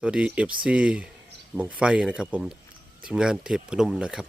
สวัสดี FC หมองไฟนะครับผมทีมงานเทพพนมนะครับ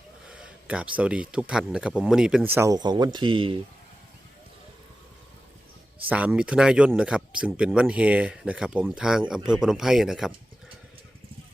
กราบสวัสดีทุกท่านนะครับผมวันนี้เป็นเสาร์ของวันที่3มิถุนายนนะครับ ซึ่งเป็นวันแฮนะครับผมทางอำเภอพนมไพรนะครับ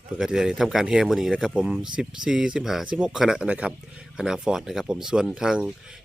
เพื่อจะได้ทำการแฮมื้อนี้นะครับผม 14 15 16คณะนะครับคณะฟอร์ดนะครับผมส่วนทาง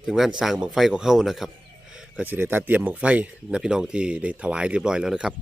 ทีมงานสร้างบังไฟของเฮานะครับ ก็สิได้ตัดเตรียมบังไฟนะพี่น้องที่ได้ถวายเรียบร้อยแล้วนะครับ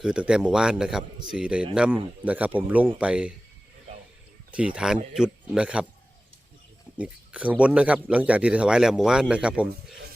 คือตั้งแต่เมื่อวานนะครับสีได้นำนะครับ ผมลงไปที่ฐานจุดนะครับข้างบนนะครับ หลังจากที่ได้ถวายแล้วเมื่อวานนะครับ ผม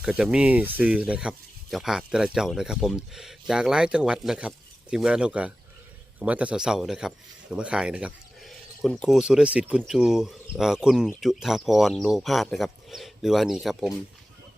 ก็จะมีซื้อนะครับเจ้าภาพแต่ละเจ้านะครับ ผมจากหลายจังหวัดนะครับ ทีมงานเขาก็เข้ามาต่เสาๆนะครับมาขายนะครับ คุณครูสุรสิทธิ์คุณจูคุณจุธาพรโนภาสนะครับ หรือว่านี่ครับผม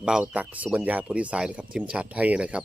เบาตักสุบัญญาโพธิสายนะครับทีมชาติไทยนะครับ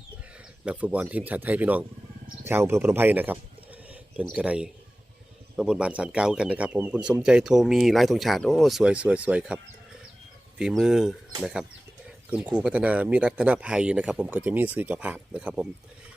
นักฟุตบอลทีมชาติไทยพี่น้อง ชาวอำเภอพนมไพรนะครับเป็นกระไดมาบนบานสารเก้ากันนะครับ ผมคุณสมใจโทมีลายธงชาติโอ้สวยสวยสวยครับฝีมือนะครับ คุณครูพัฒนามีรัตนภัยนะครับ ผมก็จะมีสื่อจ้าภาพนะครับ ผม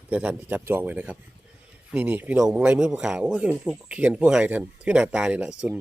เดี๋ยวท่านที่จับจองไว้นะครับ นี่นี่พี่น้องมองลายมือผู้ขาวโอ้ยเป็นผู้เขียนผู้ให้ท่านคือหน้าตานี่แหละสุน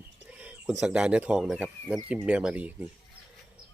คุณศักดาเนื้อทองนะครับน้ำจิ้มแม่มารีนี่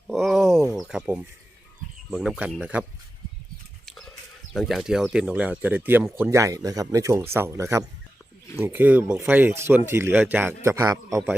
โอ้ครับผมเบิ่งน้ำกันนะครับ หลังจากที่เอาเต้นท์ออกแล้วจะได้เตรียมขนใหญ่นะครับ ในช่วงเสาร์นะครับนี่คือบังไฟส่วนที่เหลือจากจ้าภาพเอาไป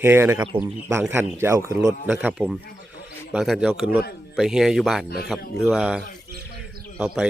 แห่นะครับ ผมบางท่านจะเอาขึ้นรถนะครับ ผมบางท่านจะเอาขึ้นรถไปแห่อยู่บ้านนะครับ หรือว่าเอาไป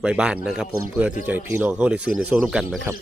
ไว้บ้านนะครับ ผมเพื่อที่จะพี่น้องเขาได้ซื้อในโซ่ร่วมกันนะครับ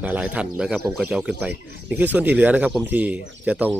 หลายๆท่านนะครับ ผมก็จะเอาขึ้นไป นี่คือส่วนที่เหลือนะครับ ผมที่จะต้อง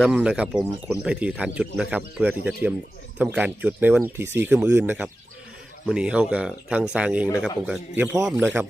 นำนะครับ ผมขนไปที่ฐานจุดนะครับ เพื่อที่จะเตรียมทำการจุดในวันที่สี่ขึ้นมืออื่นนะครับ มื่อนี้เฮาก็ทางสร้างเองนะครับ ผมก็เตรียมพร้อมนะครับ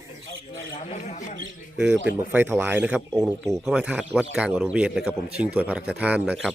คือเป็นบังไฟถวายนะครับ องค์หลวงปู่พระมาธาตุวัดกลางอรุณเวทนะครับ ผมชิงถวยพระราชทานนะครับ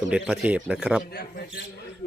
สมเด็จพระเทพนะครับ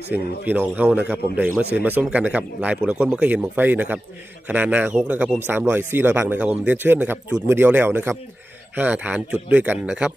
ซึ่งพี่น้องเฮานะครับ ผมได้มาซื้อมาส้มกันนะครับหลายผู้หลายคนมันก็เห็นบังไฟนะครับขนาดนาหกนะครับ ผมสามร้อยสี่ร้อยบังนะครับ ผมเรียนเชิญนะครับ จุดมือเดียวแล้วนะครับห้าฐานจุดด้วยกันนะครับ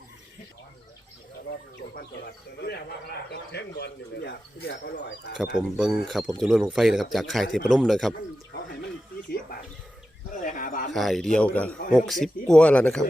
ครับผมเบิ้งครับผมจำนวนของไฟนะครับจากค่ายเทพนมนะครับเขาให้มันสี่สิบบาทเขาเลยหาบาทค่ายเดียวก็หกสิบกว่าแล้วนะครับ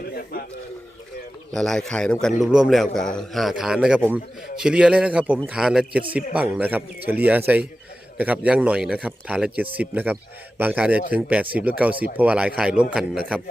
ละลายไข่น้ำกันรวมๆแล้วก็ห้าฐานนะครับ ผมเฉลี่ยเลยนะครับ ผมฐานละเจ็ดสิบบังนะครับ เฉลี่ยใส่นะครับย่างหน่อยนะครับฐานละเจ็ดสิบนะครับบางฐานเนี่ยถึงแปดสิบหรือเก้าสิบเพราะว่าหลายไข่ร่วมกันนะครับ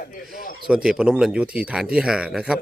ส่วนเทพพนมนั้นอยู่ที่ฐานที่ห้านะครับ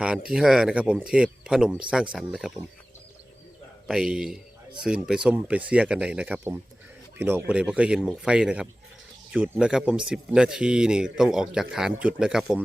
ฐานที่ห้านะครับผมเทพพนมสร้างสรรค์นะครับผมไปซืนไปส้มไปเสียกันได้นะครับผมพี่น้องผู้ใดบ่เคยเห็นหมองไฟนะครับ จุดนะครับผม10 นาทีนี่ต้องออกจากฐานจุดนะครับ ผม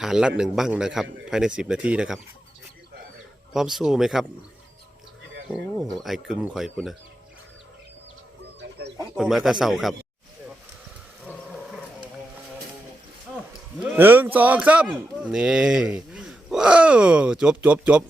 ฐานละหนึ่งบ้างนะครับ ภายใน 10 นาทีนะครับ พร้อมสู้ไหมครับโอ้ไอ้กึมข่อยคุณนะเป็นมาตาเสาครับหนึ่งสองสามนี่ ว้าวจบจบจบ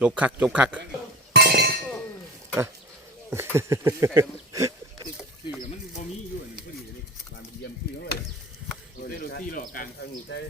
จบคักจบคักสื่อมันบ่มีอยู่อันนี้พอดีนี่บานเยี่ยมสื่อเลยได้รถที่หลอกกลางใส่ได้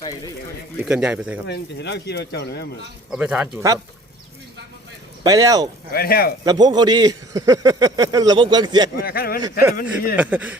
ค่อยนี่เกินใหญ่ไปใส่ครับมันเห็นเราขี่รถเจ้าเลยแม่มึงเอาไปทานจุดครับ ไปแล้วไปแล้วลำโพงเขาดีลำโพงเครื่องเสียงมันขั้นมันขั้นมันดี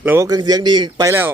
ลำโพงเครื่องเสียงดีไปแล้ว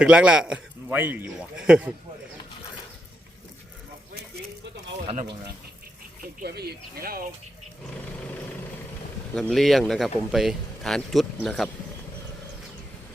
ถึงรักละไว้หลิวอะ ทันนะผมนะลำเลียงนะครับ ผมไปฐานจุดนะครับ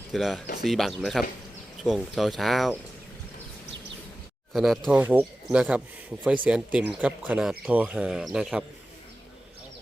ทีละสีบังนะครับ ช่วงเช้าเช้าขนาดท่อหกนะครับไฟแสนเต็มกับขนาดท่อหานะครับ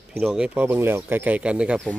พี่น้องให้พ่อเบิ่งแล้วไกลๆกันนะครับ ผม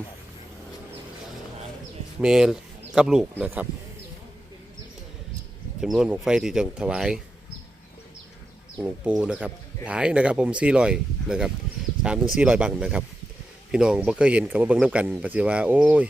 เมลกับลูกนะครับจำนวนของไฟที่จะถวาย หลวงปู่นะครับหลายนะครับผมสี่ร้อยนะครับสามถึงสี่ร้อยบังนะครับ พี่น้องบ่เคยเห็นกับว่าเบิ่งน้ำกันปัจจุบันโอ้ย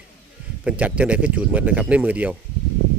เพิ่นจัดจังได๋คือจูดหมดนะครับในมือเดียว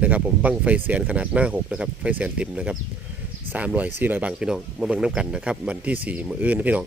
นะครับผมบังไฟแสนขนาดหน้าหกนะครับไฟแสนเต็มนะครับสามร้อยสี่ร้อยบังพี่น้องมาเบิ่งน้ำกันนะครับวันที่สี่มืออื่นนะพี่น้อง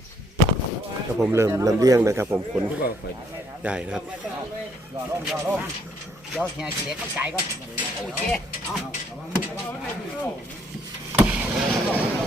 ครับผมเริ่มลำเลียงนะครับ ผมขนใหญ่นะครับเดี๋ยวเฮียเล็กก็จ่ายก่อนโอเค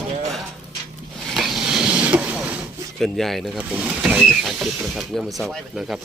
เอาเคลื่นะครับ ผมไปฐานจุดนะครับเนี่ยมาเศร้านะครับ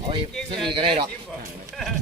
เอาอีกซึ่งนี้ก็ได้ดอก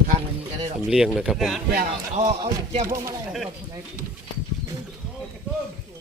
ข้างนึงก็ได้ดอกลำเลียงนะครับผมแก้วเอาเอาแก้วพวกมาได้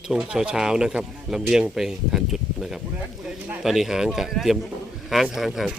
ช่วงเช้าๆนะครับลำเลียงไปทานจุดนะครับ ตอนนี้หางกะเตรียมหางหางหาง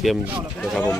เตรียมนะครับผม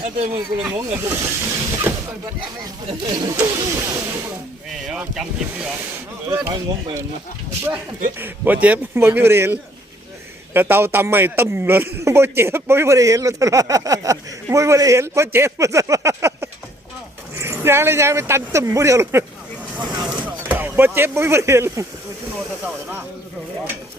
เอาตัวมึงกูเลยงงเลยเอ้ยเอาจำผิดนี่เหรอคอยงงไปมันมาบ่เจ็บบ่มีประเด็นกระเตาตำใหม่ตึมเลยบ่เจ็บบ่มีประเด็นเลยท่านว่าบ่มีประเด็นบ่เจ็บท่านว่ายางเลยยางไปตันตึมบ่เดียวเลย บ่เจ็บบ่มีประเด็น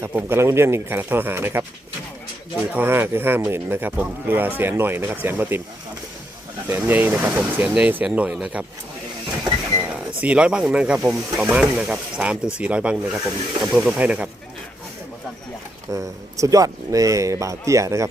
ครับผมกำลังเรียนนี่ขนาดท่อหานะครับคือท่อห้าคือห้าหมื่นนะครับผมเรือเสียนหน่อยนะครับเสียนบ่ติมเสียนใหญ่นะครับผมเสียนใหญ่เสียนหน่อยนะครับสี่ร้อย400บังนะครับผมประมาณนะครับสามถึงสี่ร้อยบังนะครับผมอำเภอพนมไพรนะครับสุดยอดในบ่าวเตี้ยนะครับ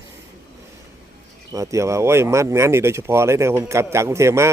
บ่าวเตี้ยว่าโอ้ยมางานนี่โดยเฉพาะเลยนะครับผมกลับจากกรุงเทพมา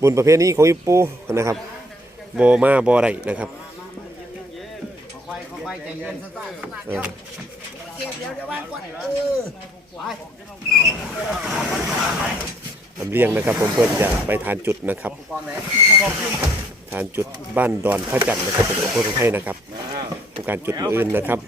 บุญประเภทนี้ของญี่ปุ่นนะครับโบมาโบไรนะครับค่อยค่อยใจเย็นซะเออเก็บเดี๋ยวเดี๋ยววางก่อนเออไปลำเลียงนะครับผมเพื่อนจะไปทานจุดนะครับกองไหนทานจุดบ้านดอนพระจันทร์นะครับผมอำเภอพนมไพรนะครับทำการจุดมืออื่นนะครับ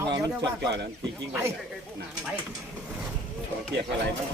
มันว่ามันชอบจ่อยแล้วจริงๆไปเลยไปเกียกอะไรมั้ง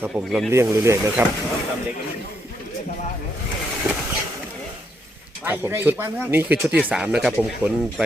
ครับผมลำเลียงเรื่อยๆนะครับไปครับผมได้ชุอีดกวันเมื่อนี่คือชุดที่สามนะครับ ผมขนไป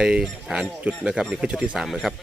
ฐานจุดนะครับ นี่คือชุดที่สามนะครับ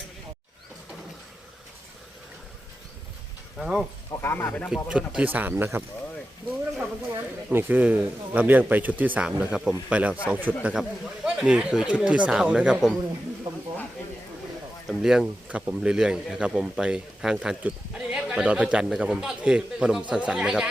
เอาเอาขามาไปน้ำคือบ่อชุดที่สามนะครับ นี่คือลำเลียงไปชุดที่สามนะครับ ผมไปแล้วสองชุดนะครับ นี่คือชุดที่สามนะครับผมลำเลียงครับผมเรื่อยๆนะครับ ผมไปทางทานจุดมาดอนพระจันทร์นะครับผมเทพพนมสังสรรค์นะครับ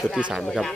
ชุดที่สามนะครับ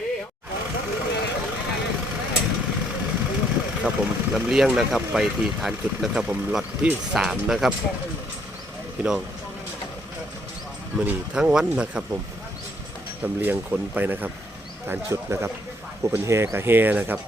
ครับผมลำเลียงนะครับไปที่ฐานจุดนะครับ ผมล็อตที่สามนะครับ พี่น้องมือนี้ทั้งวันนะครับผมลำเลียงขนไปนะครับ ฐานจุดนะครับผู้เป็นแฮกับแฮนะครับ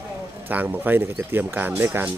สร้างบังไฟเนี่ยก็จะเตรียมการในการ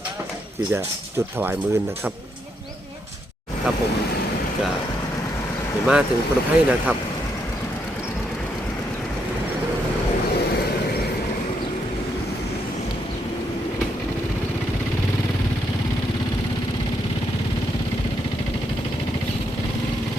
ที่จะจุดถวายมือนะครับ ครับผมจะถึงมาถึงพนมไพรนะครับ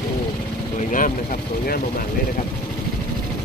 โอ้สวยงามนะครับสวยงามมากๆเลยนะครับ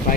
ไฟ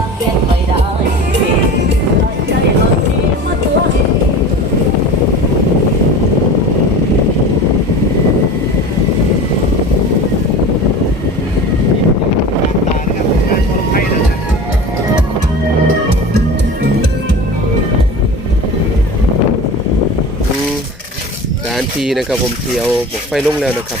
ทีนะครับ ผมเที่ยวบอกไฟลงแล้วนะครับ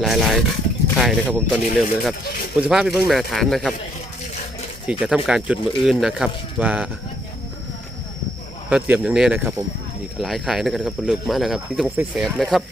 หลายหลายค่ายนะครับ ผมตอนนี้เริ่มแล้วนะครับคุณสภาพไปเบื้องหน้าฐานนะครับ ที่จะทำการจุดมืออื่นนะครับ ว่าเขาเตรียมอย่างนี้นะครับ ผมนี่หลายค่ายนะครับผมเริ่มมาแล้วครับนี่ต้องไฟแสบนะครับ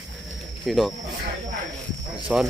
พี่น้องซ้อน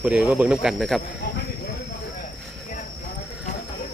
ประเดี๋ยวมาเบิ้งน้ำกันนะครับ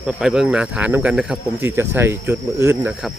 มาไปเบิ้งหน้าฐานน้ำกันนะครับ ผมที่จะใส่จุดมืออื่นนะครับ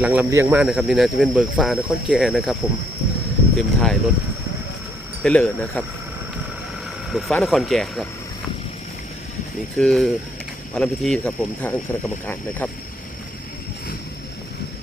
ำลังลำเลียงมากนะครับนี่นะจะเป็นเบิกฟ้านครแก่นะครับ ผมเตรียมถ่ายรถเทเลอร์นะครับ เบิกฟ้านครแก่ครับ นี่คือพระรำพิธีครับผมทางคณะกรรมการนะครับ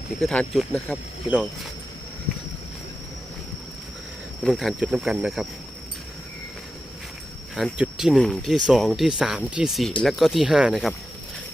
นี่คือฐานจุดนะครับพี่น้องเบิ่งฐานจุดน้ำกันนะครับ ฐานจุดที่หนึ่งที่สองที่สามที่สี่และก็ที่ห้านะครับ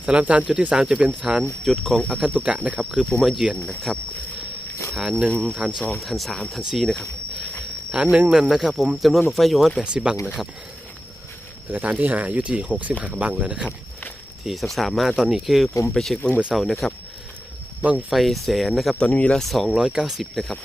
สำหรับฐานจุดที่สามจะเป็นฐานจุดของอาคันตุกะนะครับ คือผู้มาเยือนนะครับฐานหนึ่งฐานสองฐานสามฐานสี่นะครับฐานหนึ่งนั่นนะครับ ผมจำนวนบังไฟอยู่ประมาแปดสิบบังนะครับแล้วฐานที่หาอยู่ที่หกสิบห้าบังแล้วนะครับ ที่สับสามมาตอนนี้คือผมไปเช็คบังเมื่อเสาร์นะครับบังไฟแสนนะครับ ตอนนี้มีละสองร้อยเก้าสิบนะครับ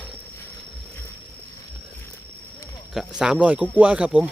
ก็สามร้อยกว่าครับผม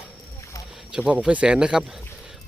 เฉพาะบังไฟแสนนะครับ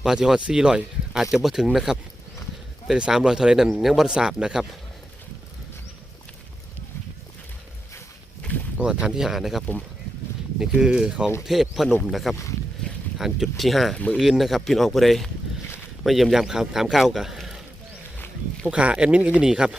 ว่าที่ฮอดสี่ร้อยอาจจะบ่ถึงนะครับ แต่สามรอยเท่าไรนั่นยังบ่ทราบนะครับก็ฐานที่หานะครับผมนี่คือของเทพพนมนะครับฐานจุดที่ห้ามืออื่นนะครับพี่น้องผู้ใดมาเยี่ยมยามข่าวถามข้าวกับผู้ขาแอดมินกันอยู่นี่ครับ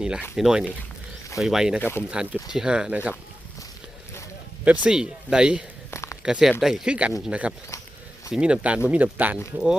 นี่ล่ะนี่น้อยนี่ไวๆนะครับ ผมฐานจุดที่ห้านะครับเป๊ปซี่ไดกระแสบได้คือกันนะครับสีมีน้ำตาลมันมีน้ำตาล โอ้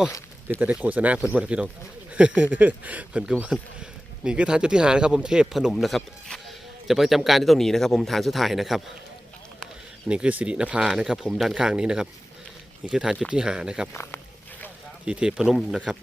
เป็นแต่ได้โฆษณาเพิ่นหมดแล้วพี่น้อง เพิ่นก็มันนี่คือฐานจุดที่หานะครับ ผมเทพพนมนะครับ จะประจำการที่ตรงนี้นะครับ ผมฐานสุดท้ายนะครับ นี่คือสิรินภานะครับ ผมด้านข้างนี้นะครับ นี่คือฐานจุดที่หานะครับ ที่เทพนมนะครับ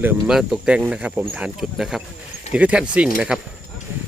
เริ่มมาตกแต่งนะครับ ผมฐานจุดนะครับ นี่คือแท่นซิ่งนะครับ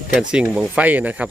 แท่นซิ่งบังไฟนะครับ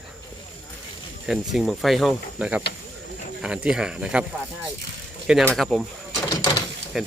แท่นซิ่งบังไฟเฮานะครับฐานที่หานะครับเห็นยังละครับ ผมแท่น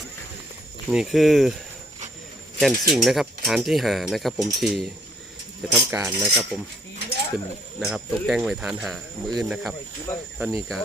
นี่คือ แท่นซิ่งนะครับฐานที่หานะครับ ผมทีจะทำการนะครับ ผมขึ้นนะครับตกแต่งไว้ฐานหามืออื่นนะครับ ตอนนี้ก็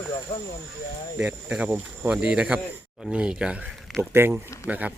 เด็ดนะครับ ผมหอนดีนะครับ ตอนนี้ก็ตกแต่งนะครับ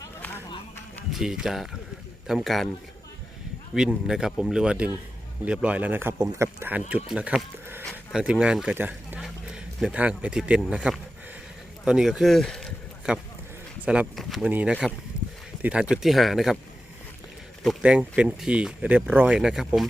ที่จะทำการวินนะครับ ผมหรือว่าดึงเรียบร้อยแล้วนะครับ ผมกับฐานจุดนะครับ ทางทีมงานก็จะเดินทางไปที่เต็นนะครับ ตอนนี้ก็คือครับสำหรับมือนี้นะครับ ที่ฐานจุดที่หานะครับตกแต่งเป็นที่เรียบร้อยนะครับ ผม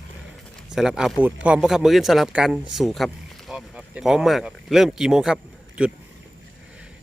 สำหรับอาปูดพร้อมปะครับมืออื่นสำหรับการสู่ครับพร้อมครับเต็พร้อมมากเริ่มกี่โมงครับ จุด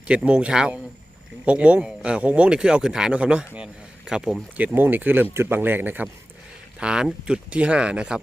เจ็ดโมงเช้าหกโมงเอ่อหกโมงนี่คือเอาขึ้นฐานเนาะครับเนาะแม่นครับครับผมเจ็ดโมงนี่คือเริ่มจุดบางแรกนะครับ ฐานจุดที่ห้านะครับ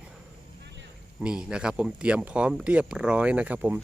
นี่นะครับ ผมเตรียมพร้อมเรียบร้อยนะครับ ผม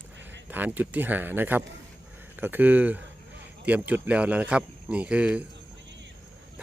ฐานจุดที่หานะครับ ก็คือเตรียมจุดแล้วนะครับ นี่คือ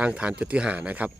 ทางฐานจุดที่หานะครับ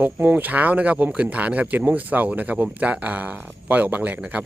หกโมงเช้านะครับ ผมขึ้นฐานครับเจ็ดโมงเช้านะครับ ผมจะอ่าปล่อยออกบางแหลกนะครับ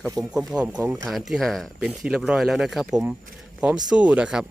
ครับผมความพร้อมของฐานที่หาเป็นที่เรียบร้อยแล้วนะครับ ผมพร้อมสู้นะครับ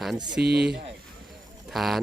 ฐานซีฐาน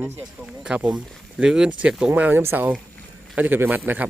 ครับผมหรืออื่นเสียกตรงมาอาย้ำเสาเขาจะเกิดไปมัดนะครับ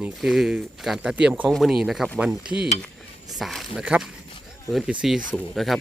นี่คือการตัดเตรียมของมือนีนะครับ วันที่สามนะครับเมือที่สี่สูนะครับ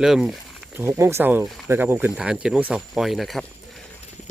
เริ่มหกโมงเสาร์นะครับ ผมขึ้นฐานเจ็ดโมงเสาร์ปล่อยนะครับ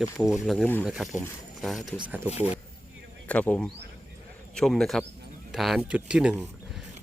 เดี๋ยวปูนละงึมนะครับผมสาธุสาธุปูนครับผมชมนะครับ ฐานจุดที่หนึ่ง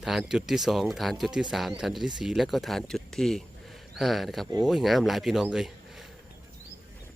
ฐานจุดที่สองฐานจุดที่สามฐานจุดที่สี่และก็ฐานจุดที่ห้านะครับโอ้ยงามหลายพี่น้องเลย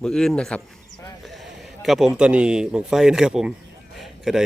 มืออื่นนะครับครับผมตอนนี้หมองไฟนะครับผมก็ได้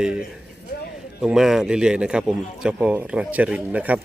ลงมาเรื่อยๆนะครับ ผมเจ้าพ่อรัชรินทร์นะครับ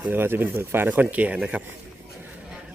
หรือว่าจะเป็นเบิกฟ้านครแก่นะครับ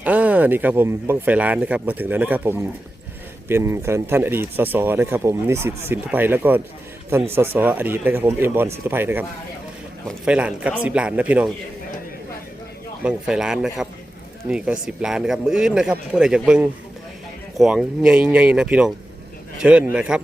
อ่านี่ครับผมบังไฟล้านนะครับมาถึงแล้วนะครับผมเป็นท่านอดีตสสนะครับผมนิสิตสินทุไพแล้วก็ท่านสสอดีตนะครับผมเอมบอลสินทุไพนะครับบังไฟล้านกับสิบล้านนะพี่น้องบังไฟล้านนะครับ นี่ก็สิบล้านนะครับมืออื่นนะครับผู้ใดอยากเบิ่งของใหญ่ๆนะพี่น้องเชิญนะครับ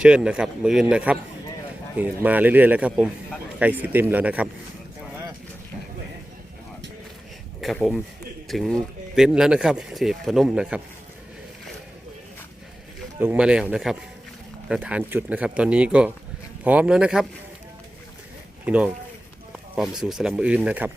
เชิญนะครับมืออื่นนะครับนี่มาเรื่อยๆแล้วครับผมใกล้สิเต็มแล้วนะครับ ครับผม ถึงเต็นท์แล้วนะครับเทพพนมนะครับ ลงมาแล้วนะครับสถานจุดนะครับ ตอนนี้ก็พร้อมแล้วนะครับ พี่น้องพร้อมสู่สลัมอื่นนะครับ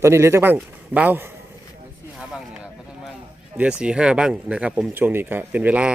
ตอนนี้เหลือจักบ้างเบาสี่หาบังเนี่ยมาท่านบ้างเดือสี่ห้าบ้างนะครับ ผมช่วงนี้ก็เป็นเวลา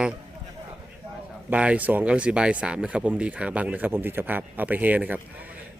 บ่ายสองกังสี่บ่ายสามนะครับ ผมดีขาบังนะครับ ผมที่จะภาพเอาไปแห่นะครับ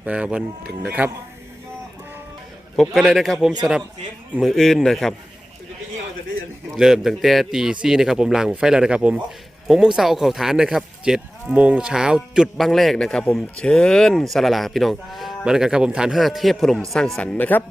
มาวันถึงนะครับ พบกันเลยนะครับผมสำหรับมืออื่นนะครับ เริ่มตั้งแต่ตีสี่นะครับผมลางไฟแล้วนะครับ ผมหกโมงเช้าเอาเข่าฐานนะครับเจ็ดโมงเช้าจุดบังแรกนะครับ ผมเชิญสลาลาพี่น้อง มาด้วยกันครับผมฐานห้าเทพพนมสร้างสรรค์นะครับ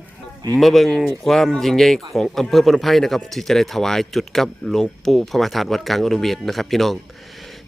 มาเบิ่งความยิ่งใหญ่ของอำเภอพนมไพรนะครับ ที่จะได้ถวายจุดกับหลวงปู่พระมาธาตุวัดกลางอุดมเวทนะครับ พี่น้อง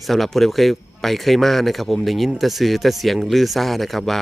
สำหรับผู้ใดเคย ไปเคยมานะครับผมได้ยินแต่สื่อแต่เสียงลือซ่านะครับว่า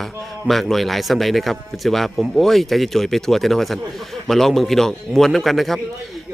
มากหน่อยหลายซ้ำใดนะครับจะว่าผมโอ้ยใจจะจ่อยไปทั่วแต่นครสันมาลองเมืองพี่น้องมวนน้ำกันนะครับ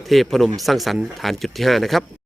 เทพพนมสร้างสรรค์ฐานจุดที่5นะครับ